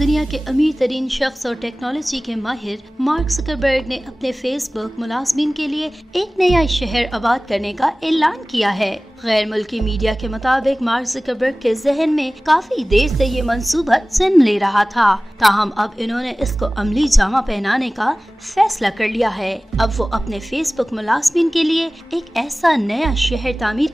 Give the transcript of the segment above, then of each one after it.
до के अमीर तरीन शख्स और टेक्नोलॉजी के माहिर मार्क जकरबर्ग ने अपने फेसबुक मुलाजमीन के लिए एक नया शहर आबाद करने का ऐलान किया है। गैर मुल्की मीडिया के मुताबिक मार्क जकरबर्ग के जहन में काफ़ी देर से ये मंसूबा जन्म ले रहा था। ताहम अब इन्होंने इसको अमली जामा पहनाने का फैसला कर लिया है। अब वो अपने फेसबुक मुलाजमीन के लिए एक ऐसा नया शहर तामीर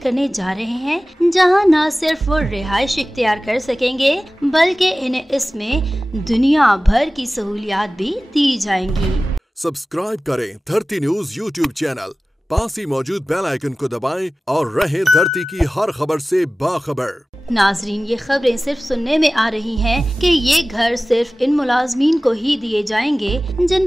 करने जा रहे हैं, जहाँ न सिर्फ़ वो रिहाइश इख्तियार कर सकेंगे, बल्कि इन्हें इसमें दुनिया भर की सहूलियात भी दी जाएँगी। सब्सक्राइब करें धरती न्यूज़ यूट्यूब चैनल। पास ही मौजूद बेल आइकन को दबाएँ और रहें धरती की हर खबर से बाखबर। नाजरीन ये खबरें सिर्फ़ सुनने में आ रही हैं कि ये घर सिर्फ़ इन मुलाजमीन को ही दिए जाएँगे जिन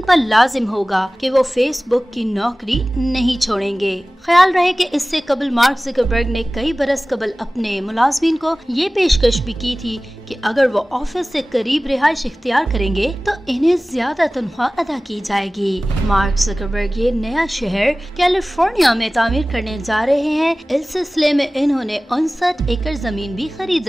पर लाजिम होगा कि वो फेसबुक की नौकरी नहीं छोड़ेंगे। ख्याल रहे कि इससे कबल मार्क जिकरबर्ग ने कई बरस कबल अपने मुलाजमीन को ये पेशकश भी की थी कि अगर वो ऑफ़िस से करीब रिहाइश इख्तियार करेंगे तो इन्हें ज़्यादा तनख्वाह अदा की जाएगी। मार्क जिकरबर्ग ये नया शहर कैलिफ़ोर्निया में तामीर करने जा रहे हैं। इस सिलसिले में इन्होंने उनसठ एकड़ ज़मीन भी खरीद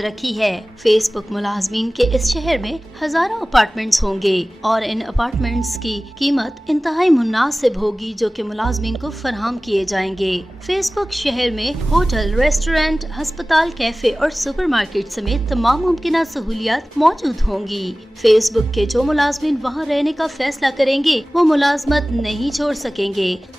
रखी है। फेसबुक मुलाजमीन के इस शहर में हज़ारों अपार्टमेंट्स होंगे और इन अपार्टमेंट्स की कीमत इंतहाई मुनासिब होगी, जो कि मुलाजमीन को फराहम किए जाएँगे। जाएँगे। फेसबुक शहर में होटल रेस्टोरेंट अस्पताल कैफ़े और सुपरमार्केट समेत तमाम मुमकिन सहूलियात मौजूद होंगी। फेसबुक के जो मुलाजमिन वहाँ रहने का फैसला करेंगे, वो मुलाजमत नहीं छोड़ सकेंगे।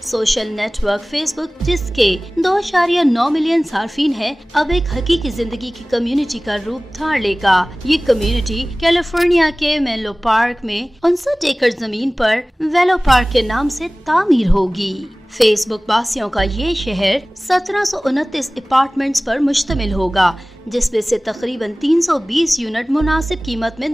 सोशल नेटवर्क फेसबुक जिसके दो शारिया नौ मिलियन सार्फिन है, अब एक हकीकी ज़िंदगी की कम्युनिटी का रूप धार लेगा। ये कम्युनिटी कैलिफ़ोर्निया के मेलो पार्क में उनसठ एकड़ ज़मीन पर वेलो पार्क के नाम से तामीर होगी। फेसबुक वासियों का ये शहर सत्रह सौ उनतीस अपार्टमेंट्स पर मुश्तमिल होगा। जिसमें से तकरीबन 320 यूनिट मुनासिब कीमत में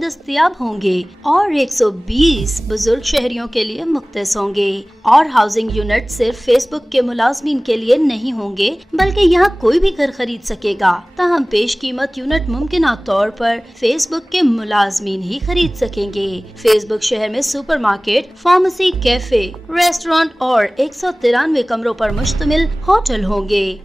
दस्तियाब होंगे और 120 बुज़ुर्ग शहरियों के लिए मुख्त होंगे। और हाउसिंग यूनिट सिर्फ़ फेसबुक के मुलाजमीन के लिए नहीं होंगे, बल्कि यहाँ कोई भी घर खरीद सकेगा। ताहम पेश कीमत यूनिट मुमकिन तौर पर फेसबुक के मुलाजमीन ही खरीद सकेंगे। फेसबुक शहर में super market pharmacy cafe restaurant और एक सौ तिरानवे कमरों आरोप मुश्तमिल होटल होंगे।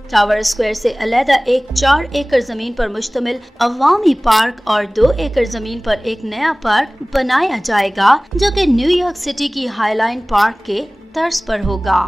टावर स्क्वायर ऐसी अलहदा एक चार एकड़ ज़मीन पर मुश्तमिल अवामी पार्क और दो एकड़ ज़मीन पर एक नया पार्क बनाया जाएगा, जो कि न्यूयॉर्क सिटी की हाईलाइन पार्क के तर्ज पर होगा।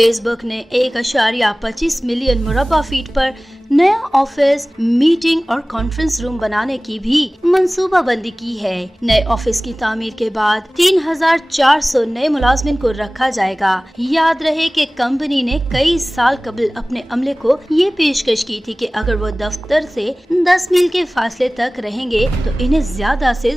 फेसबुक ने एक अशारिया पच्चीस मिलियन मुरबा फीट पर नया ऑफ़िस मीटिंग और कॉन्फ्रेंस रूम बनाने की भी मनसूबा बंदी की है। नए ऑफ़िस की तामीर के बाद 3,400 नए मुलाजमिन को रखा जाएगा। याद रहे कि कंपनी ने कई साल कबल अपने अमले को ये पेशकश की थी कि अगर वो दफ्तर से 10 मील के फासले तक रहेंगे तो इन्हें ज़्यादा से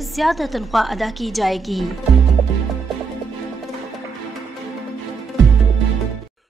ज़्यादा तनख्वाह अदा की जाएगी।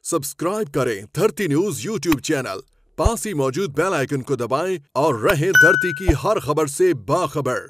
सब्सक्राइब करें धरती न्यूज़ यूट्यूब चैनल। पास ही मौजूद बेल आइकन को दबाएँ और रहें धरती की हर खबर से बाखबर।